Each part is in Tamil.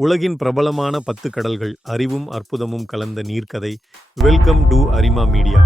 உலகின் பிரபலமான பத்து கடல்கள் அறிவும் அற்புதமும் கலந்த நீர்க்கதை வெல்கம் டு அரிமா மீடியா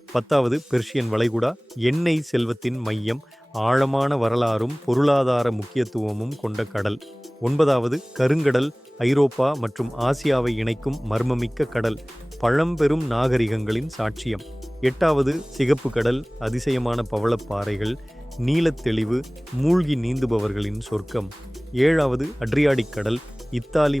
பத்தாவது பெர்ஷியன் வளைகுடா எண்ணெய் செல்வத்தின் மையம் ஆழமான வரலாறும் பொருளாதார முக்கியத்துவமும் கொண்ட கடல். ஒன்பதாவது கருங்கடல் ஐரோப்பா மற்றும் ஆசியாவை இணைக்கும் மர்மமிக்க கடல் பழம்பெரும் நாகரிகங்களின் சாட்சியம். எட்டாவது சிகப்பு கடல் அதிசயமான பவளப்பாறைகள் நீலத்தெளிவு மூழ்கி நீந்துபவர்களின் சொர்க்கம். ஏழாவது அட்ரியாடிக் கடல் இத்தாலி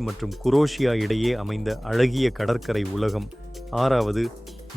மற்றும் குரோஷியா இடையே அமைந்த அழகிய கடற்கரை உலகம். ஆறாவது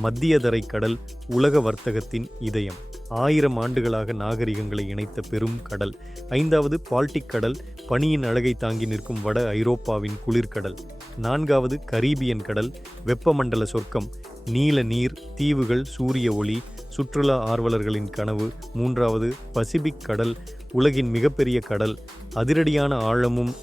மத்தியதரை கடல் உலக வர்த்தகத்தின் இதயம். ஆயிரம் ஆண்டுகளாக நாகரிகங்களை இணைத்த பெரும் கடல். ஐந்தாவது பால்டிக் கடல் பனியின் அழகை தாங்கி நிற்கும் வட ஐரோப்பாவின் குளிர்கடல். நான்காவது கரீபியன் கடல் வெப்பமண்டல சொர்க்கம். நீல நீர் தீவுகள் சூரிய ஒளி சுற்றுலா ஆர்வலர்களின் கனவு. மூன்றாவது பசிபிக் கடல் உலகின் மிகப்பெரிய கடல். அதிரடியான ஆழமும்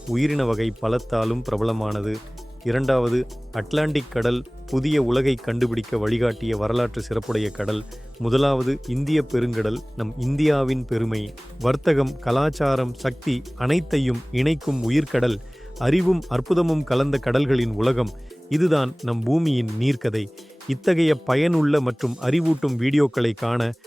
உயிரின வகை பலத்தாலும் பிரபலமானது. இரண்டாவது அட்லாண்டிக் கடல் புதிய உலகை கண்டுபிடிக்க வழிகாட்டிய வரலாற்று சிறப்புடைய கடல். முதலாவது இந்திய பெருங்கடல் நம் இந்தியாவின் பெருமை. வர்த்தகம் கலாச்சாரம் சக்தி அனைத்தையும் இணைக்கும் உயிர்க்கடல். அறிவும் அற்புதமும் கலந்த கடல்களின் உலகம். இதுதான் நம் பூமியின் நீர்க்கதை. இத்தகைய பயனுள்ள மற்றும் அறிவூட்டும் வீடியோக்களை காண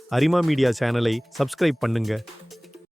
அரிமா மீடியா சேனலை சப்ஸ்கிரைப் பண்ணுங்க.